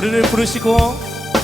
우리를 부르시고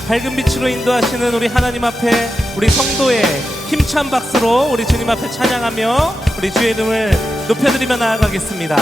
밝은 빛으로 인도하시는 우리 하나님 앞에 우리 성도의 힘찬 박수로 우리 주님 앞에 찬양하며 우리 주의 이름을 높여드리며 나아가겠습니다.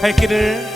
갈 길을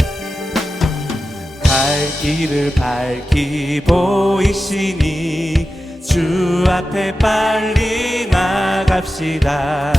갈 길을 밝히 보이시니 주 앞에 빨리 나갑시다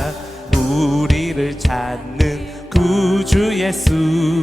우리를 찾는 구주 예수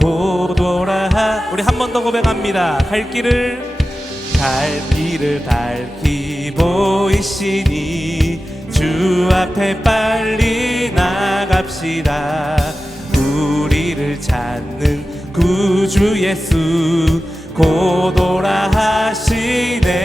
곧 오라 우리 한 번 더 고백합니다. 갈 길을 갈 길을 밝히 보이시니 주 앞에 빨리 나갑시다. 우리를 찾는 구주 예수 곧 오라 하시네.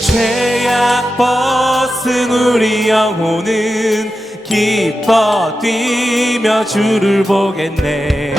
죄악 벗은 우리 영혼은 기뻐 뛰며 주를 보겠네.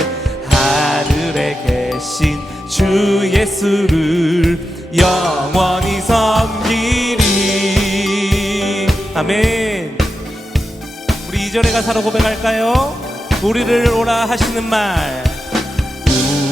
하늘에 계신 주 예수를 영원히 섬기리. 아멘. 우리 이절의 가사로 고백할까요? 우리를 오라 하시는 말.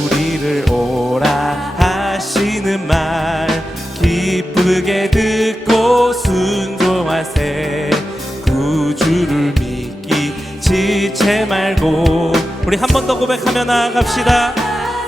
우리를 오라 하시는 말. 기쁘게 듣고 순종하세. 구 주를 믿기 지체 말고. 우리 한 번 더 고백하며 나아갑시다.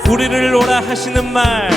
우리를 오라 하시는 말.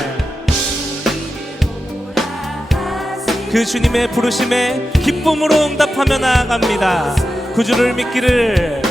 그 주님의 부르심에 기쁨으로 응답하며 나아갑니다. 구주를 믿기를.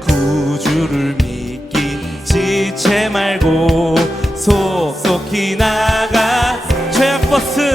구주를 믿기 지체 말고 속속히 나가. 죄악 벗은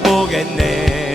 보겠네.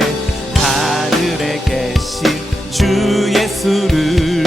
하늘에 계신 주 예수를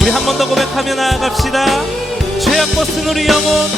우리 한 번 더 고백하며 나아갑시다. 죄악 벗은 우리 영혼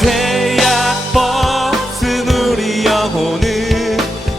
죄악 벗은 우리 영혼은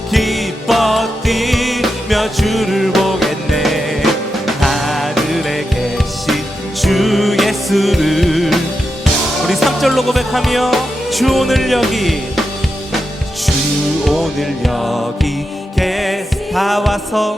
기뻐 뛰며 주를 보겠네. 하늘에 계신 주 예수를 우리 3절로 고백하며 주 오늘 여기 주 오늘 여기 계다 와서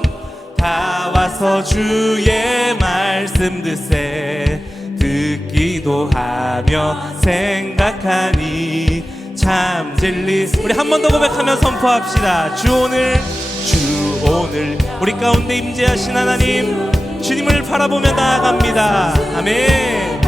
다 와서 주의 말씀 듣세. 듣기도 하며 생각하니 참 진리. 우리 한 번 더 고백하며 선포합시다. 주 오늘 주 오늘 우리 가운데 임재하신 하나님 주님을 바라보며 나아갑니다. 아멘.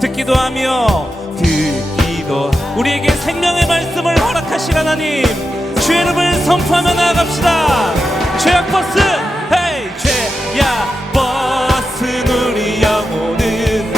듣기도 하며 듣 기도 우리에게 생명의 말씀을 허락하신 하나님. 주의 이름을 선포하며 나아갑시다. 죄악 버스. 헤이 죄악 버스. 우리 영혼은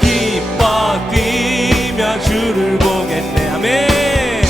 기뻐 뛰며 주를 보겠네. 아멘.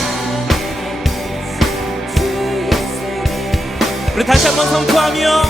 우리 다시 한번 선포하며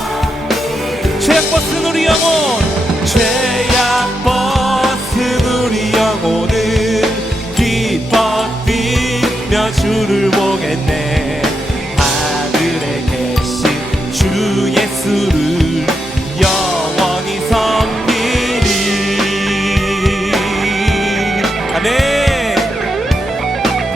죄악 벗은 우리 영혼. 죄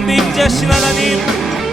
가운데 임재하신 하나님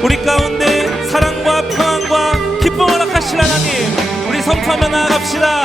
우리 가운데 사랑과 평안과 기쁨을 허락하신 하나님 우리 선포하며 나아갑시다.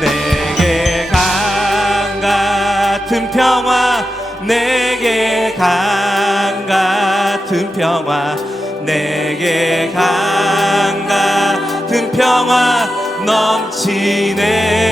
내게 강 같은 평화 내게 강 같은 평화 내게 강 같은 평화 넘치네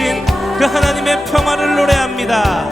허락하신 그 하나님의 평화를 노래합니다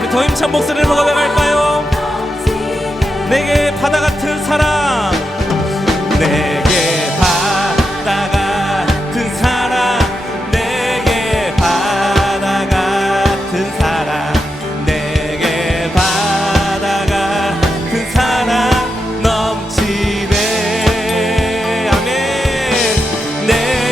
우리 더 힘찬 목소리를 고백할까요? 내게 바다 같은 사랑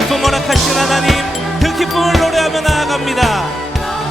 기쁨 허락하신 하나님 그 기쁨을 노래하며 나아갑니다.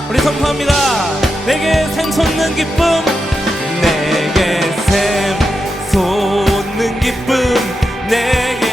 우리 선포합니다. 내게 샘솟는 기쁨 내게 샘솟는 기쁨 내게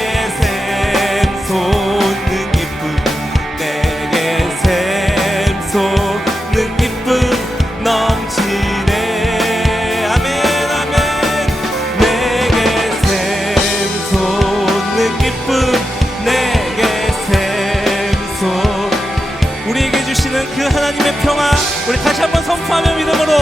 우리 다시 한번 선포하며 믿음으로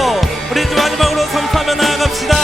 우리 마지막으로 선포하며 나아갑시다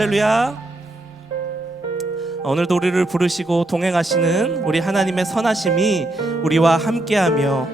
할렐루야 오늘도 우리를 부르시고 동행하시는 우리 하나님의 선하심이 우리와 함께하며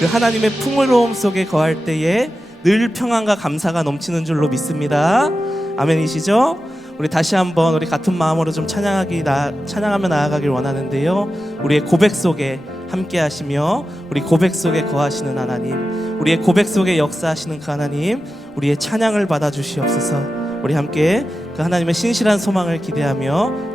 그 하나님의 풍요로움 속에 거할 때에 늘 평안과 감사가 넘치는 줄로 믿습니다. 아멘이시죠? 우리 다시 한번 우리 같은 마음으로 좀 찬양하기 나, 찬양하며 나아가길 원하는데요. 우리의 고백 속에 함께 하시며 우리 고백 속에 거하시는 하나님, 우리의 고백 속에 역사하시는 그 하나님, 우리의 찬양을 받아 주시옵소서. 우리 함께 그 하나님의 신실한 소망을 기대하며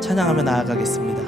찬양하며 나아가겠습니다.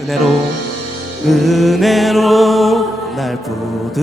은혜로 은혜로 날 보듬으시고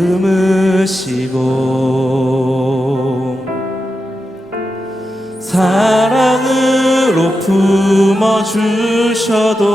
사랑으로 품어 주셔도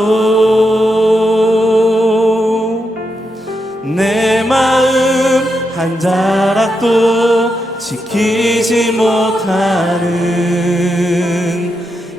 내 마음 한 자락도 지키지 못하는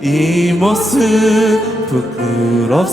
이 모습 부끄럽습니다.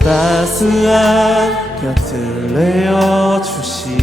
따스한 곁을 내어 주신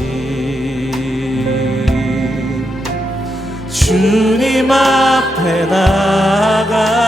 주님 앞에 나갑니다.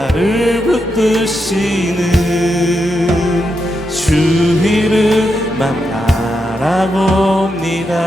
나를 붙드시는 주 이름만 바라봅니다.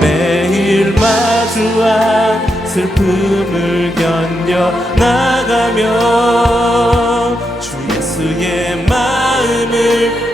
매일 마주한 슬픔을 견뎌 나가며 주 예수의 마음을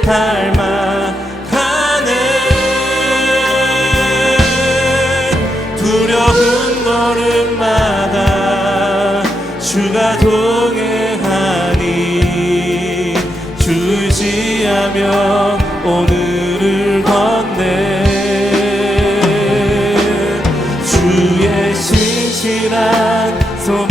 두려운 걸음마다 주가 동행하니 주지하며 오늘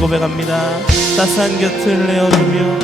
고백합니다. 따스한 곁을 내어주며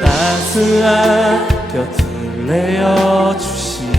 따스한 곁을 내어주신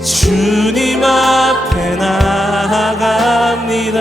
주님 앞에 나아갑니다.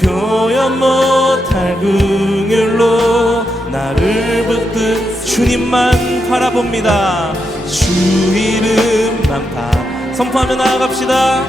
표현 못할 긍휼로 나를 붙든 주님만 바라봅니다 주 이름만 바 선포하며 나아갑시다.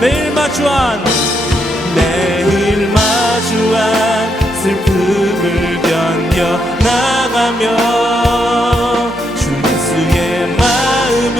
매일 마주한 매일 마주한 슬픔을 견뎌 나가며 주 예수의 마음을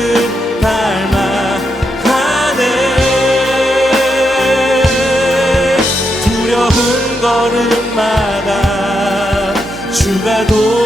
닮아가네. 두려운 걸음마다 주가 오늘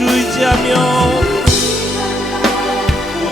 주 의지하며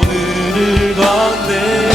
오늘을 건네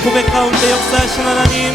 고백 가운데 역사하신 하나님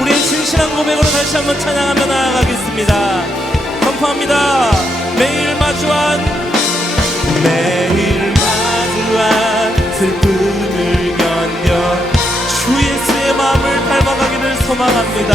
우리의 진실한 고백으로 다시 한번 찬양하며 나아가겠습니다. 선포합니다. 매일 마주한 매일 마주한 슬픔을 견뎌 주 예수의 마음을 닮아가기를 소망합니다.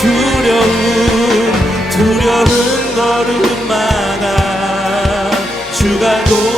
두려운 두려운 걸음마다 주가 동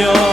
주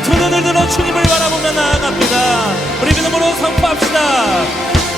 우리의 두 눈을 들어 주님을 바라보며 나아갑니다. 우리 믿음으로 선포합시다.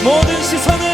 모든 시선을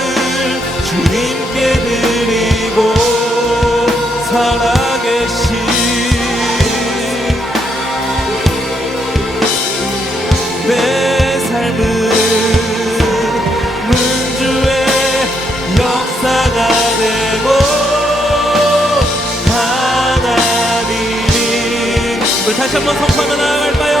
우리 다시 한번 선포하며 나아갈까요?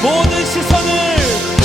모든 시선을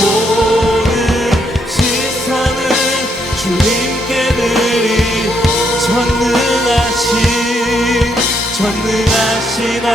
모든 시선을 주님께 드리 전능하신 전능하신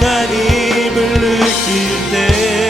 하나님을 느낄 때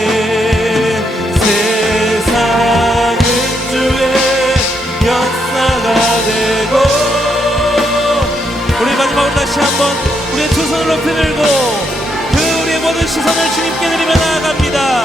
주님께 드리며 나아갑니다.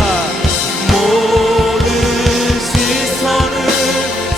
모든 시선을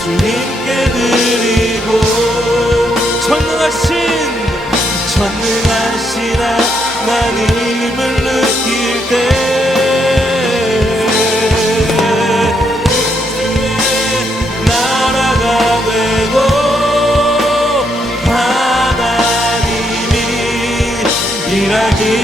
주님께 드리고 전능하신 전능하신 하나님을 느낄 때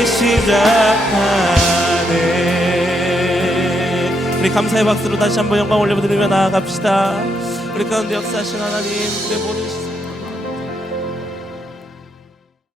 시작하 감사의 박수로 다시 한번 영광 올려드리며 나아갑시다. 우리 가운데 역사하신 하나님 우리의 모든 시선